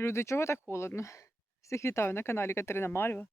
Люди, чого так холодно? Всіх вітаю на каналі Катерина Мальва.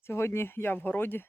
Сьогодні я в городі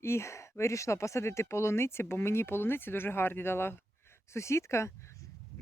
і вирішила посадити полуниці, бо мені полуниці дуже гарні дала сусідка.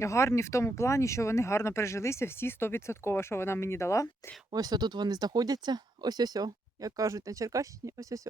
Гарні в тому плані, що вони гарно прижилися, всі 100%, що вона мені дала. Ось отут вони знаходяться. Ось ось, як кажуть на Черкащині, ось ось.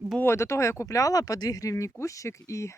Бо до того я купляла по 2 гривні кущик, і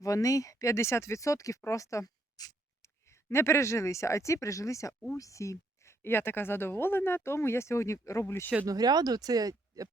вони 50% просто не пережилися, а ці прижилися усі. І я така задоволена, тому я сьогодні роблю ще одну гряду. Це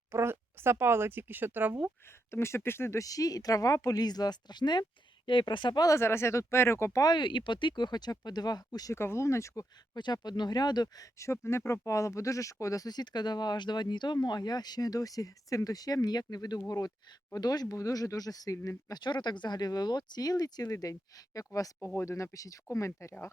просапала тільки що траву, тому що пішли дощі, і трава полізла страшне. Я її просапала. Зараз я тут перекопаю і потикаю хоча б по два кущика в луночку, хоча б одну гряду, щоб не пропало, бо дуже шкода. Сусідка дала аж два дні тому, а я ще досі з цим дощем ніяк не вийду в город, бо дощ був дуже-дуже сильним. А вчора так взагалі лило цілий-цілий день. Як у вас погода, напишіть в коментарях.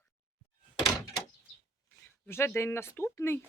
Вже день наступний,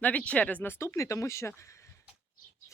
навіть через наступний, тому що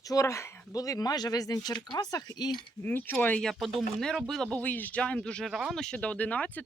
вчора були майже весь день в Черкасах і нічого я по дому не робила, бо виїжджаємо дуже рано, ще до 11.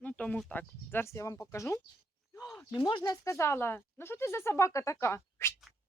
Ну, тому так. Зараз я вам покажу. О, не можна, я сказала. Ну що ти за собака така?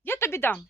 Я тобі дам.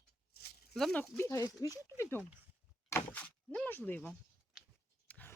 За мною бігає, ну що тобі дам? Неможливо.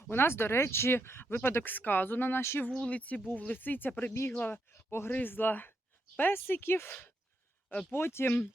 У нас, до речі, випадок сказу на нашій вулиці був. Лисиця прибігла, погризла песиків, е, потім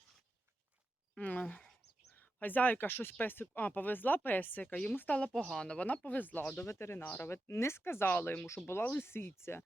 хазяйка щось песик, а, повезла песика, йому стало погано. Вона повезла до ветеринара. Не сказала йому, що була лисиця.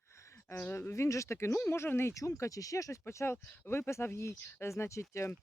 Е, Він же ж таки, ну, може, в неї чумка чи ще щось почав, виписав їй, е, значить, е,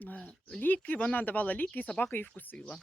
е, ліки, вона давала ліки, і собака її вкусила.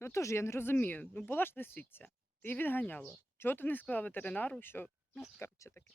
Ну теж я не розумію. Ну була ж лисиця, ти її відганяла. Чого ти не сказала ветеринару, що ну, коротше таке.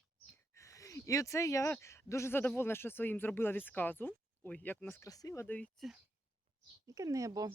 І оце я дуже задоволена, що своїм зробила відсказу. Ой, як в нас красиво, дивіться. Яке небо.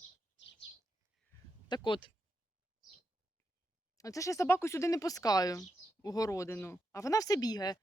Так от. Оце ж я собаку сюди не пускаю у городину, а вона все бігає.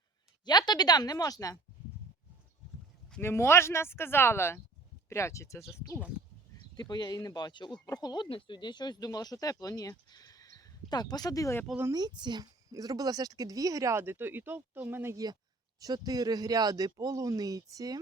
Я тобі дам, не можна. Не можна, сказала. Прячеться за стулом. Типу я її не бачу. Ух, прохолодно сьогодні. Я щось думала, що тепло, ні. Так, посадила я полуниці зробила все ж таки дві гряди. То, і тобто в мене є чотири гряди полуниці.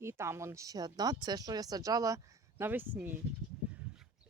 І там он ще одна, це що я саджала навесні.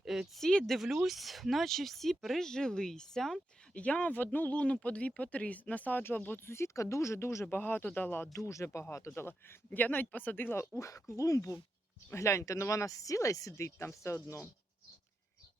Е, Ці дивлюсь, наче всі прижилися. Я в одну луну по дві, по три насаджувала, бо сусідка дуже-дуже багато дала. Дуже багато дала. Я навіть посадила у клумбу. Гляньте, ну вона сіла і сидить там все одно.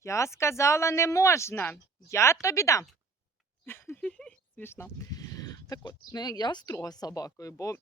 Я сказала, не можна. Я тобі дам. Смішно. Так от, ну, я строга собакою, бо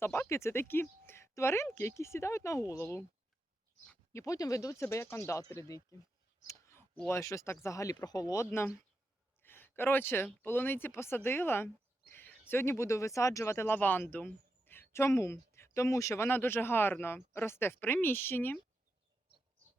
собаки це такі тваринки, які сідають на голову. І потім ведуть себе як кондатори дикі. Ой, щось так взагалі прохолодно. Коротше, полуниці посадила. Сьогодні буду висаджувати лаванду. Чому? Тому що вона дуже гарно росте в приміщенні.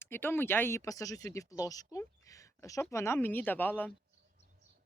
І тому я її посажу сьогодні в плошку, щоб вона мені давала,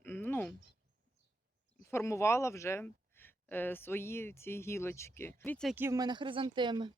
ну, формувала вже свої ці гілочки. Дивіться, які в мене хризантеми.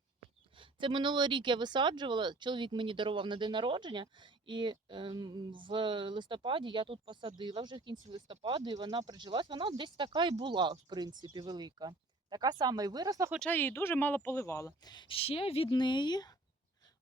Це минулий рік я висаджувала, чоловік мені дарував на день народження, і ем, в листопаді я тут посадила вже в кінці листопаду, і вона прижилась. Вона десь така і була, в принципі, велика. Така сама і виросла, хоча її дуже мало поливала. Ще від неї,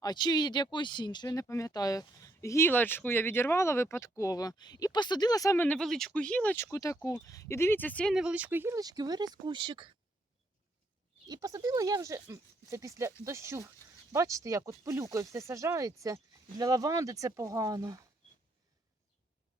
а чи від якоїсь іншої, не пам'ятаю, гілочку я відірвала випадково і посадила саме невеличку гілочку таку. І дивіться, з цієї невеличкої гілочки виріс кущик. І посадила я вже це після дощу. Бачите, як от пилюкою все сажається. Для лаванди це погано.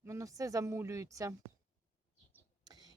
Воно все замулюється.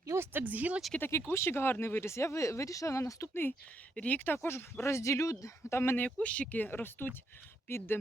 І ось так з гілочки такий кущик гарний виріс. Я вирішила на наступний рік також розділю. Там в мене є кущики ростуть під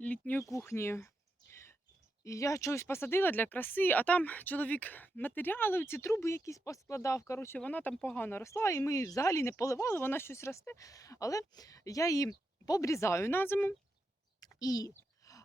літньою кухнею. І я чогось посадила для краси, а там чоловік матеріали, ці труби якісь поскладав. Коротше, вона там погано росла, і ми її взагалі не поливали, вона щось росте. Але я її пообрізаю на зиму. І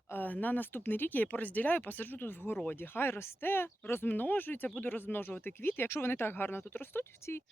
е, на наступний рік я її порозділяю, посаджу тут в городі. Хай росте, розмножується, буду розмножувати квіти. Якщо вони так гарно тут ростуть в цій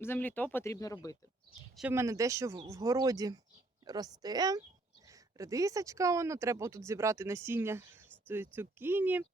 землі, то потрібно робити. Ще в мене дещо в городі росте. Редисочка, воно, треба тут зібрати насіння з цукіні. У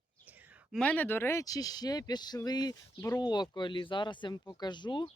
мене, до речі, ще пішли броколі. Зараз я вам покажу.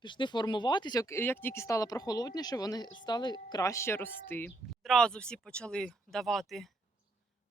Пішли формуватися. Як- тільки стало прохолодніше, вони стали краще рости. Одразу всі почали давати,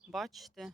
бачите?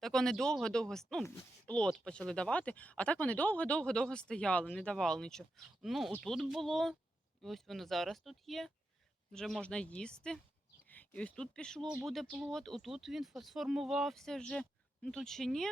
Так вони довго-довго, ну, плод почали давати, а так вони довго-довго-довго стояли, не давали нічого. Ну, отут було, ось воно зараз тут є. Вже можна їсти. І ось тут пішло буде плод, отут він сформувався вже. Ну тут ще ні.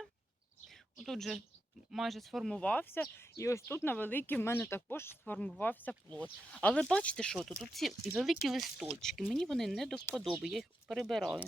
Отут же майже сформувався. І ось тут на великий в мене також сформувався плод. Але бачите, що тут? Тут ці великі листочки. Мені вони не до вподоби, я їх перебираю.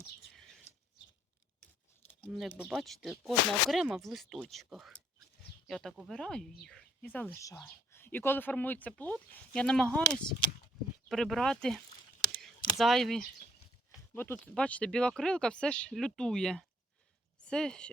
Ну, якби бачите, кожна окрема в листочках. Я так обираю їх і залишаю. І коли формується плод, я намагаюсь прибрати зайві. Бо тут, бачите, білокрилка все ж лютує.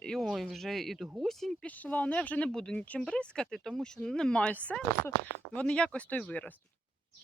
І ой, вже і гусінь пішла. Ну я вже не буду нічим бризкати, тому що немає сенсу. Вони якось то й виростуть.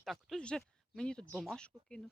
Так, тут вже мені тут бумажку кинув.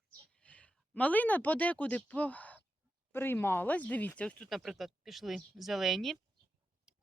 Малина подекуди по... приймалась. Дивіться, ось тут, наприклад, пішли зелені.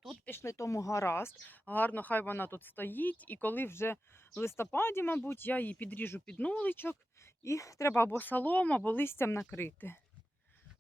Тут пішли тому гаразд. Гарно, хай вона тут стоїть. І коли вже в листопаді, мабуть, я її підріжу під нуличок. І треба або солом, або листям накрити.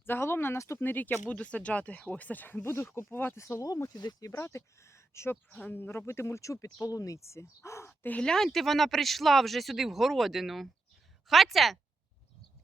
Загалом на наступний рік я буду саджати, саджати, буду купувати солому чи десь її брати, щоб ем, робити мульчу під полуниці. Ти гляньте, вона прийшла вже сюди в городину. Хатя,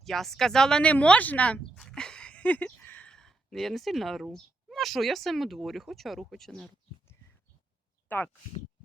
я сказала, не можна. Я не сильно ору. Ну а що, я в своєму дворі, хочу ору, хочу не ору. Так,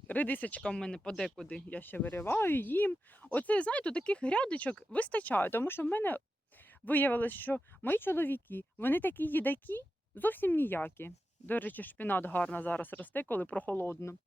редисочка в мене подекуди я ще вириваю їм. Оце, знаєте, таких грядочок вистачає, тому що в мене виявилось, що мої чоловіки, вони такі їдаки, зовсім ніякі. До речі, шпінат гарно зараз росте, коли прохолодно.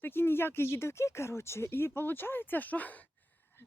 Такі ніякі їдаки, коротше, і виходить, що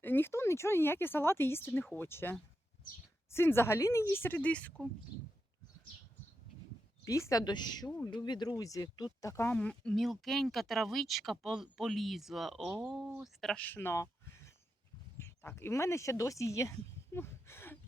ніхто нічого, ніякі салати їсти не хоче. Син взагалі не їсть редиску. Після дощу, любі друзі, тут така мілкенька травичка полізла. О, страшно. Так, і в мене ще досі є. Ну,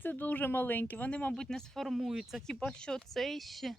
це дуже маленькі, вони, мабуть, не сформуються. Хіба що цей ще,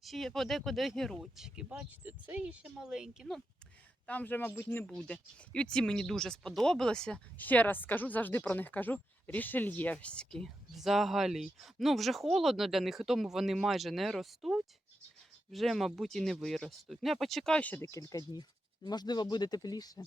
ще є подекуди огірочки. Бачите, цей ще маленький. Ну, там вже, мабуть, не буде. І оці мені дуже сподобалося. Ще раз скажу, завжди про них кажу. Рішельєвські. Взагалі. Ну, вже холодно для них, і тому вони майже не ростуть. Вже, мабуть, і не виростуть. Ну, я почекаю ще декілька днів. Можливо, буде тепліше.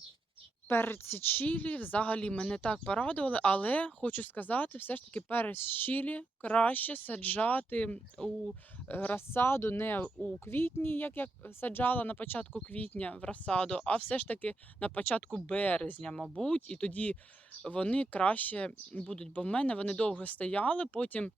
Перці чілі взагалі мене так порадували, але хочу сказати, все ж таки перець чілі краще саджати у е, розсаду не у квітні, як я саджала на початку квітня в розсаду, а все ж таки на початку березня, мабуть, і тоді вони краще будуть. Бо в мене вони довго стояли, потім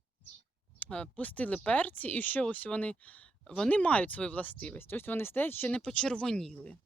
е, пустили перці, і що ось вони, вони мають свою властивість. Ось вони стоять ще не почервоніли.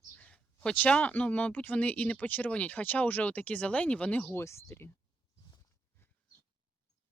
Хоча, ну, мабуть, вони і не почервонять, хоча вже такі зелені, вони гострі.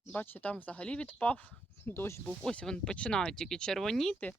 Бачите, там взагалі відпав дощ був. Ось вони починають тільки червоніти,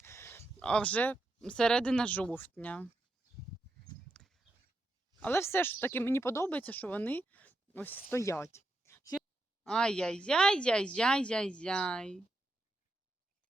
а вже середина жовтня. Але все ж таки мені подобається, що вони ось стоять. Ай-яй-яй-яй-яй-яй-яй.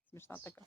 Смішна така.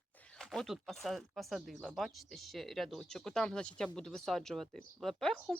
Отут поса- посадила, бачите, ще рядочок. Отам, значить, я буду висаджувати лепеху.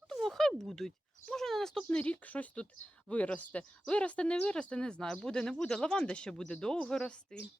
Ну, Думаю, хай будуть. Може на наступний рік щось тут виросте. Виросте, не виросте, не знаю. Буде, не буде. Лаванда ще буде довго рости.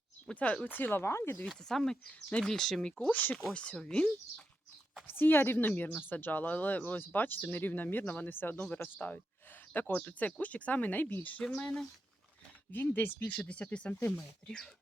У цій лаванді, дивіться, самий найбільший мій кущик, ось він. Всі я рівномірно саджала, але ось бачите, нерівномірно вони все одно виростають. Так от, цей кущик найбільший в мене. Він десь більше 10 сантиметрів.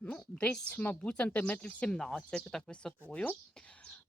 Ну, десь, мабуть, сантиметрів 17, так висотою.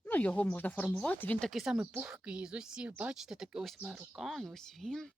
Ну, його можна формувати. Він такий самий пухкий з усіх. Бачите, такий ось моя рука, ось він.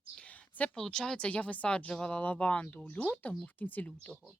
Це, виходить, я висаджувала лаванду у лютому, в кінці лютого.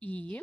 І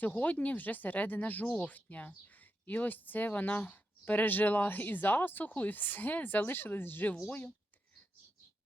сьогодні вже середина жовтня. І ось це вона пережила і засуху, і все, залишилась живою.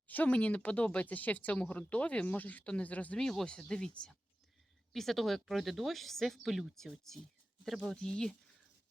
Що мені не подобається ще в цьому ґрунтові, може хто не зрозумів, ось дивіться. Після того, як пройде дощ, все в пилюці оцій. Треба от її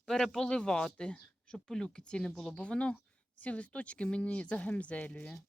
переполивати, щоб пилюки ці не було, бо воно ці листочки мені загемзелює.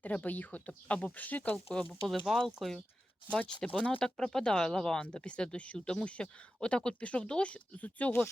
Треба їх от або пшикалкою, або поливалкою Бачите, бо вона отак пропадає лаванда після дощу, тому що отак от пішов дощ, з цього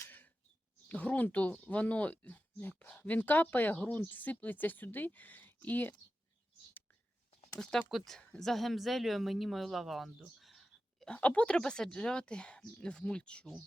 ґрунту воно він капає, ґрунт сиплеться сюди і ось так от загемзелює мені мою лаванду. Або треба саджати в мульчу.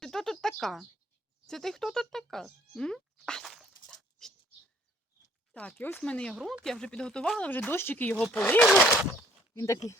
Ти хто тут така? Це ти хто тут така? М? Так, і ось в мене є ґрунт, я вже підготувала, вже дощики його полили. Він такий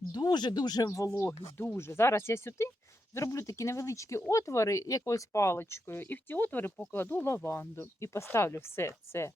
дуже-дуже вологий, дуже. Зараз я сюди зроблю такі невеличкі отвори якоюсь паличкою, і в ті отвори покладу лаванду і поставлю все це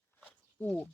у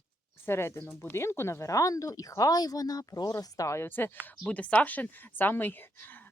середину будинку на веранду, і хай вона проростає. Це буде Сашин самий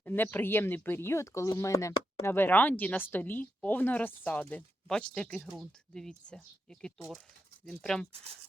неприємний період, коли в мене на веранді, на столі повно розсади. Бачите, який ґрунт? Дивіться, який торф. Він прям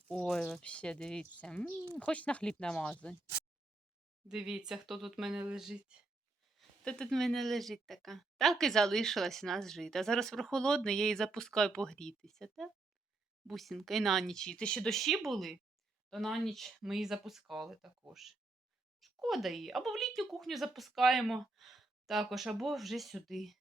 ой, вообще, дивіться. М, Хоч на хліб намазуй. Дивіться, хто тут в мене лежить. Хто тут в мене лежить така? Так і залишилась у нас жити. А зараз прохолодно, я її запускаю погрітися, так? Бусінка, і на ніч. її. Ти ще дощі були, то на ніч ми її запускали також. Шкода її. Або в літню кухню запускаємо також, або вже сюди.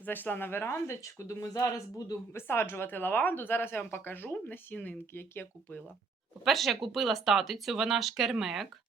Зайшла на верандочку, думаю, зараз буду висаджувати лаванду. Зараз я вам покажу насінинки, які я купила. По-перше, я купила статицю, вона ж кермек.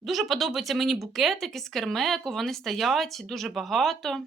Дуже подобаються мені букетики з кермеку, вони стоять дуже багато.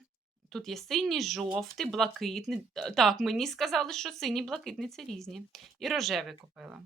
Тут є синій, жовтий, блакитний. Так, мені сказали, що синій, блакитний це різні. І рожевий купила.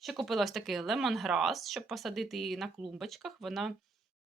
Ще купила ось такий лемонграс, щоб посадити її на клумбочках. Вона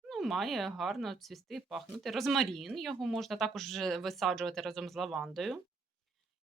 ну, має гарно цвісти і пахнути. Розмарін його можна також висаджувати разом з лавандою.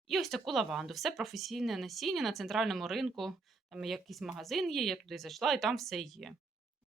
І ось таку лаванду. Все професійне насіння на центральному ринку. Там якийсь магазин є, я туди зайшла, і там все є.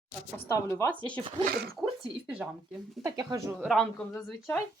Так, поставлю вас. Я ще в, кур... в курці і в піжамці. Так я хожу ранком зазвичай.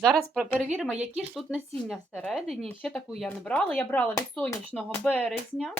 Зараз перевіримо, які ж тут насіння всередині. Ще таку я не брала. Я брала від сонячного березня.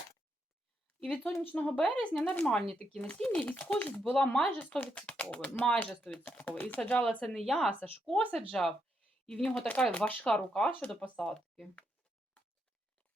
І від сонячного березня нормальні такі насіння, і схожість була майже 100%. Майже 100%. І саджала це не я, а Сашко саджав. І в нього така важка рука щодо посадки.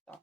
Так,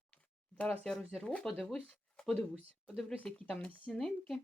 зараз я розірву, подивусь, подивусь, подивлюсь, які там насінинки.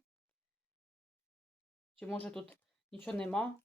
Чи може тут нічого нема?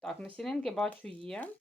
Так, насінинки бачу є.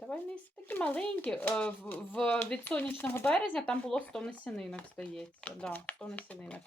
Давай не такі маленькі. Е, В, в, від сонячного березня там було 100 насінинок, здається. Да, 100 насінинок.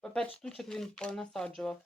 По 5 штучок він понасаджував.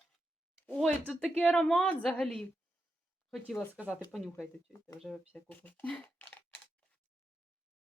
Ой, тут такий аромат взагалі. Хотіла сказати, понюхайте, чуєте, вже взагалі купив.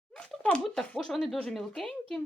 Ну, тут, мабуть, також вони дуже мілкенькі.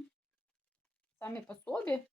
Самі по собі.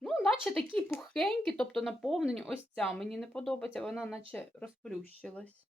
Ну, наче такі пухенькі, тобто наповнені. Ось ця мені не подобається, вона наче розплющилась.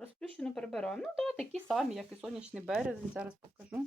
Розплющену прибираю. Ну, так, да, такі самі, як і сонячний березень. Зараз покажу.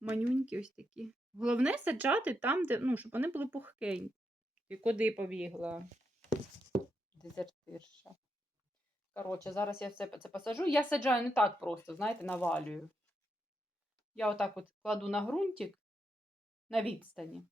Манюнькі ось такі. Головне саджати там, де, ну, щоб вони були пухкенькі. І куди побігла? Дезертирша. Коротше, зараз я все це посажу. Я саджаю не так просто, знаєте, навалюю. Я отак от кладу на ґрунтик на відстані.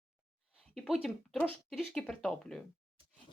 І потім трош, трішки притоплюю.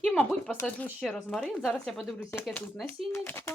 І, мабуть, посаджу ще розмарин. Зараз я подивлюсь, яке тут насіннячко.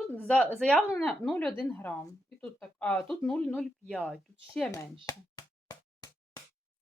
Тут заявлено 0,1 грам. І тут так, а тут 0,05, тут ще менше.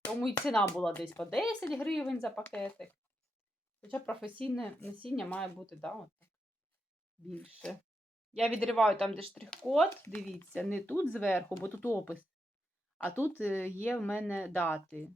Тому і ціна була десь по 10 гривень за пакетик. Хоча професійне насіння має бути, да, от так, більше. Я відриваю там, де штрих-код, дивіться, не тут зверху, бо тут опис. А тут е, є в мене дати.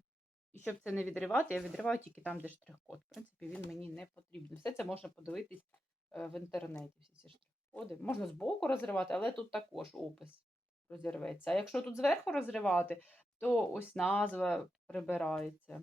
І щоб це не відривати, я відриваю тільки там, де штрих-код. В принципі, він мені не потрібен. Все це можна подивитись е, в інтернеті. Всі ці штрих-коди. Можна збоку розривати, але тут також опис розірветься. А якщо тут зверху розривати, то ось назва прибирається.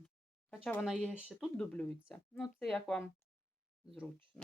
Хоча вона є ще тут дублюється. Ну, це як вам зручно.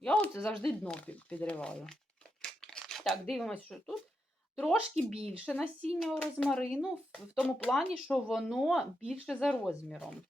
Я от завжди дно підриваю. Так, дивимось, що тут. Трошки більше насіння у розмарину, в тому плані, що воно більше за розміром.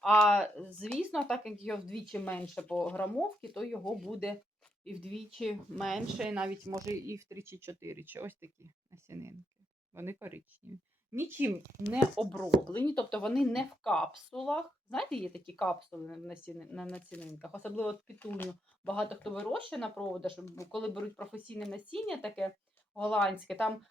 А звісно, так як його вдвічі менше по грамовці, то його буде і вдвічі менше, і навіть може і втричі чотири. Чи ось такі насінинки. Вони коричневі. Нічим не оброблені, тобто вони не в капсулах. Знаєте, є такі капсули на насіни- на насінинках, особливо от пітуню. Багато хто вирощує на продаж, коли беруть професійне насіння, таке голландське, там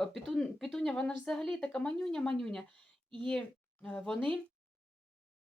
е, пітун, пітуня, вона ж взагалі така манюня-манюня. І е, вони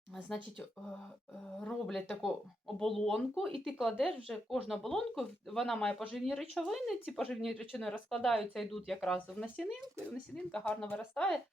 Значить, е, е, роблять таку оболонку, і ти кладеш вже кожну оболонку, вона має поживні речовини. Ці поживні речовини розкладаються, йдуть якраз в насінинку, і насінинка гарно виростає.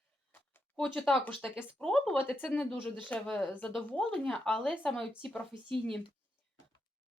Хочу також таке спробувати. Це не дуже дешеве задоволення, але саме ці професійні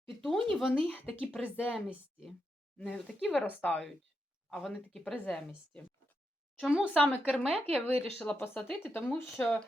пітуні, вони такі приземисті. Не такі виростають, а вони такі приземисті. Чому саме кермек я вирішила посадити? Тому що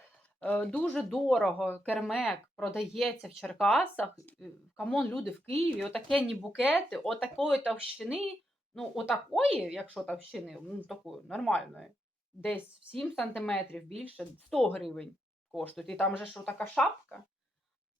дуже дорого кермек продається в Черкасах. Е, Камон, люди в Києві, отакенні букети, отакої товщини, ну, отакої, якщо товщини, ну такої нормальної, десь 7 сантиметрів більше, 100 гривень коштують. І там же ж така шапка.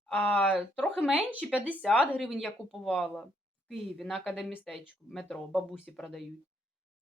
А трохи менші 50 гривень я купувала в Києві на академістечку метро, бабусі продають.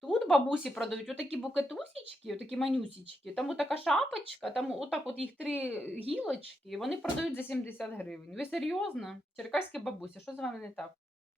Тут бабусі продають отакі букетусічки, отакі манюсічки, там отака шапочка, там отак от їх три гілочки, вони продають за 70 гривень. Ви серйозно? Черкаські бабусі, що з вами не так?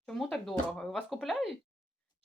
Чому так дорого? У вас купляють?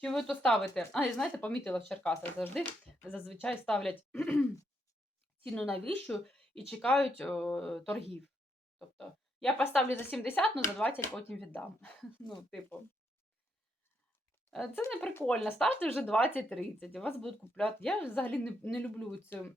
Чи ви то ставите? А, і знаєте, помітила в Черкасах завжди зазвичай ставлять ціну найвищу і чекають о, торгів. Тобто я поставлю за 70, ну за 20 потім віддам. Ну, типу. Е, Це не прикольно. Ставте вже 20-30, у вас будуть купляти. Я взагалі не, не люблю цю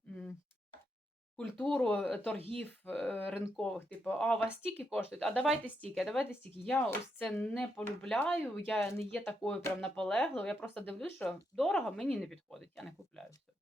культуру е, торгів е, ринкових. Типу, а у вас стільки коштують, а давайте стільки, а давайте стільки. Я ось це не полюбляю, я не є такою прям наполегливою. Я просто дивлюсь, що дорого мені не підходить, я не купляю все.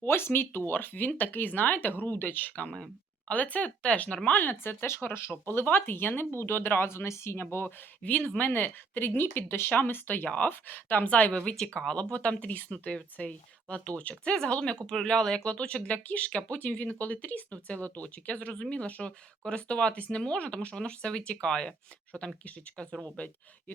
Ось мій торф, він такий, знаєте, грудочками. Але це теж нормально, це теж хорошо. Поливати я не буду одразу насіння, бо він в мене три дні під дощами стояв, там зайве витікало, бо там тріснутий цей латочок. Це загалом я купувала як латочок для кішки, а потім він, коли тріснув цей латочок, я зрозуміла, що користуватись не можна, тому що воно ж все витікає, що там кішечка зробить. І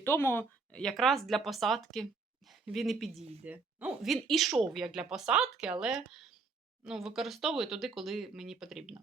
тому якраз для посадки він і підійде. Ну, він ішов як для посадки, але ну, використовую туди, коли мені потрібно.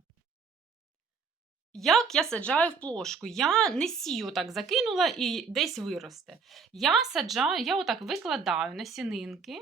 Як я саджаю в плошку? Я не сію так закинула і десь виросте. Я саджаю, я отак викладаю насінинки,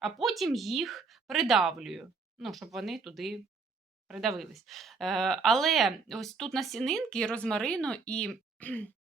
а потім їх придавлюю, ну, щоб вони туди придавились. Е, але ось тут насінинки, розмарину і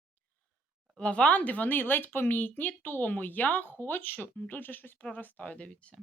лаванди, вони ледь помітні, тому я хочу. ну, Тут же щось проростає, дивіться.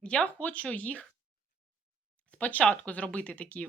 Я хочу їх спочатку зробити такі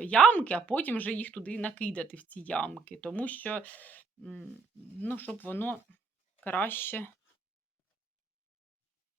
ямки, а потім вже їх туди накидати в ці ямки, тому що, ну, щоб воно краще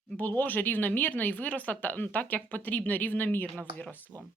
було вже рівномірно і виросло ну, так, як потрібно, рівномірно виросло.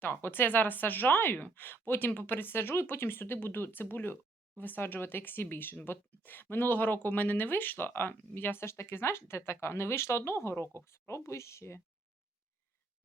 Так, оце я зараз саджаю, потім попересаджу, і потім сюди буду цибулю висаджувати ексібішн. Бо минулого року в мене не вийшло, а я все ж таки, знаєш, така, не вийшло одного року, спробую ще.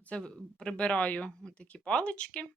Це прибираю такі палички.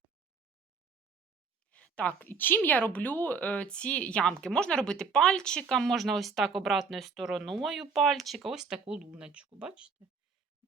Так, чим я роблю е, ці ямки? Можна робити пальчиком, можна ось так обратною стороною пальчика, ось таку луночку. Бачите?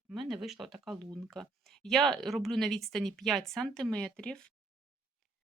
У мене вийшла така лунка. Я роблю на відстані 5 см.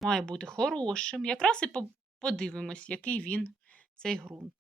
Має бути хорошим. Якраз і подивимось, який він, цей ґрунт.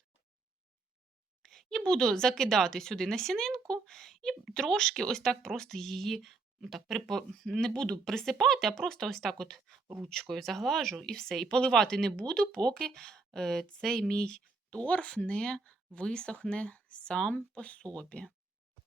І буду закидати сюди насінинку і трошки ось так просто її так, припо... не буду присипати, а просто ось так от ручкою заглажу і все. І поливати не буду, поки е, цей мій торф не висохне сам по собі.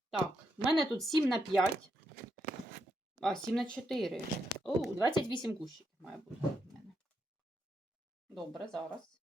Так, в мене тут 7 на 5. А, 7 на 4. О, 28 кущиків має бути в мене. Добре, зараз.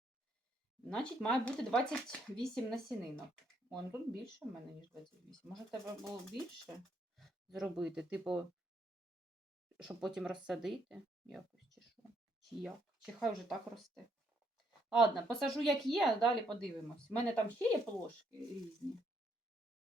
Значить, має бути 28 насінинок. Ну тут більше в мене, ніж 28. Може, тебе було більше зробити? Типу, щоб потім розсадити якось чи що? Чи як? Чи хай вже так росте. Ладно, посажу як є, а далі подивимось. У мене там ще є плошки різні.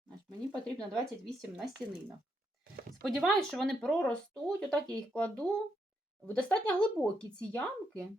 Значить, мені потрібно 28 насінинок. Сподіваюсь, що вони проростуть. Отак я їх кладу. В достатньо глибокі ці ямки.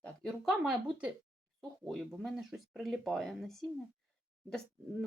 Так, і рука має бути сухою, бо в мене щось приліпає насіння.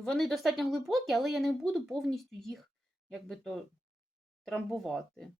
Вони достатньо глибокі, але я не буду повністю їх якби то трамбувати.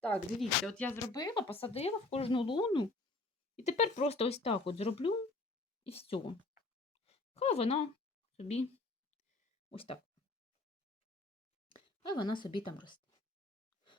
Так, дивіться, от я зробила, посадила в кожну луну. І тепер просто ось так от зроблю і все. Хай вона собі ось так. Хай вона собі там росте.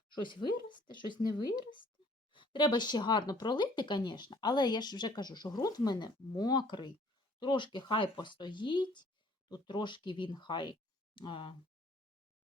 щось виросте, щось не виросте. Треба ще гарно пролити, звісно, але я ж вже кажу, що ґрунт в мене мокрий. Трошки хай постоїть, тут трошки він хай.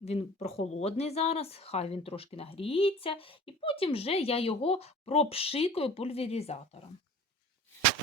Він прохолодний зараз, хай він трошки нагріється, і потім вже я його пропшикаю пульверізатором.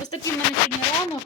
Ось такий в мене сьогодні ранок.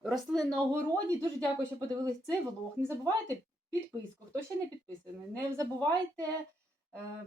Рослин на огороді. Дуже дякую, що подивились цей влог. Не забувайте підписку, хто ще не підписаний. Не забувайте е,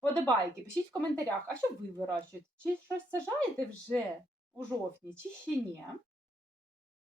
подобайки. Пишіть в коментарях, а що ви вирощуєте? Чи щось сажаєте вже у жовтні, чи ще ні?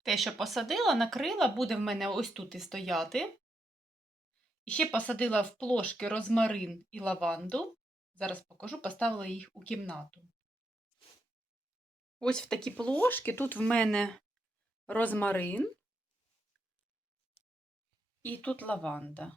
Те, що посадила, накрила, буде в мене ось тут і стояти. І ще посадила в плошки розмарин і лаванду. Зараз покажу, поставила їх у кімнату. Ось в такі плошки. Тут в мене розмарин і тут лаванда.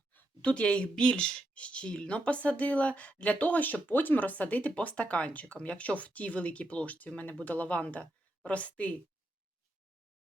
Тут я їх більш щільно посадила для того, щоб потім розсадити по стаканчикам. Якщо в тій великій плошці в мене буде лаванда рости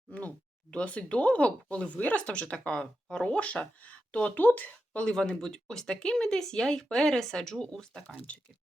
ну, досить довго, коли виросте вже така хороша, то тут, коли вони будуть ось такими десь, я їх пересаджу у стаканчики.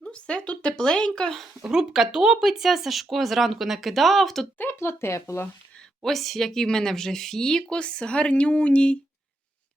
Ну, все, тут тепленько, грубка топиться, Сашко зранку накидав, тут тепло-тепло. Ось який в мене вже фікус гарнюній,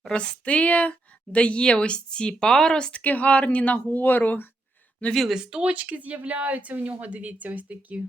росте, дає ось ці паростки гарні нагору. Нові листочки з'являються у нього, дивіться, ось такі.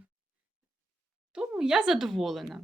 Тому я задоволена.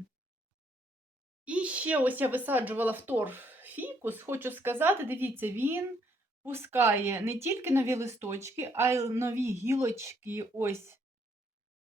І ще ось я висаджувала в торф фікус. Хочу сказати, дивіться, він пускає не тільки нові листочки, а й нові гілочки ось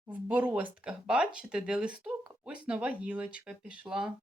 в боростках. Бачите, де листок? Ось нова гілочка пішла.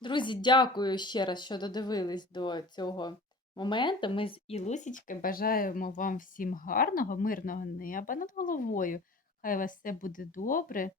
Друзі, дякую ще раз, що додивились до цього моменту. Ми з Ілусічкою бажаємо вам всім гарного, мирного неба над головою. Хай у вас все буде добре.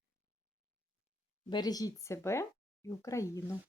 Бережіть себе і Україну.